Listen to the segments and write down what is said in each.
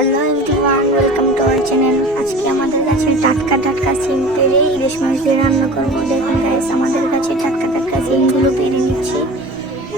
Hello everyone, welcome to our channel. আজকে আমাদের কাছে টাটকা টাটকা সিম পেরে ইলিশ মাছ দিয়ে রান্না করব। দেখুন গাইস আমাদের কাছে টাটকা টাটকা সিমগুলো পেরে নিচ্ছি।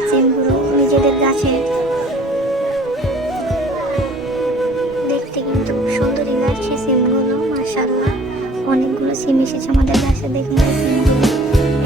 সিমগুলো নিজেদের গাছে দেখতে কিন্তু খুব সুন্দরই লাগছে সিমগুলো, মাশাআল্লাহ। অনেকগুলো সিম এসেছে আমাদের গাছে দেখুন সিমগুলো।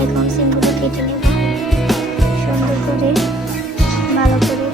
এখন সিমগুলো কেটে নেব। সুন্দর করে, ভালো করে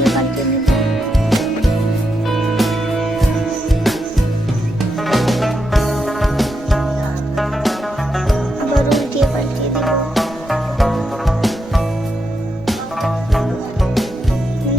উল্টিয়ে পাল্টে নেব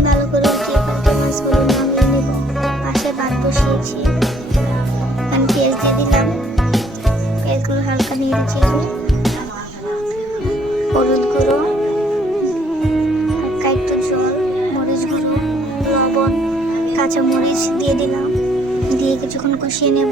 আবার করে মাছগুলো নামিয়ে পাশে ভাত বসিয়েছি এখানে পেঁয়াজ দিয়ে দিলাম, পেঁয়াজগুলো হালকা নেড়ে চেড়ে, হলুদ গুঁড়ো কাঁচা মরিচ দিয়ে দিলাম। দিয়ে কিছুক্ষণ কষিয়ে নেব।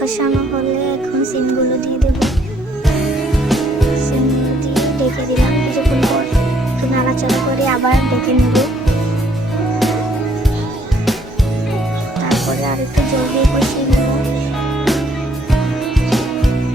কষানো হলে এখন সিমগুলো দিয়ে দেবো। সিমগুলো দিয়ে ডেকে দিলাম কিছুক্ষণ পর। একটু নাড়াচাড়া করে আবার ডেকে নেব। তারপরে আর একটু জল দিয়ে কষিয়ে নেব।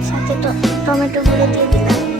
সাথে ট- টমেটোগুলো দিয়ে দিলাম।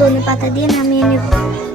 ধনে পাতা দিয়ে নামিয়ে নেব।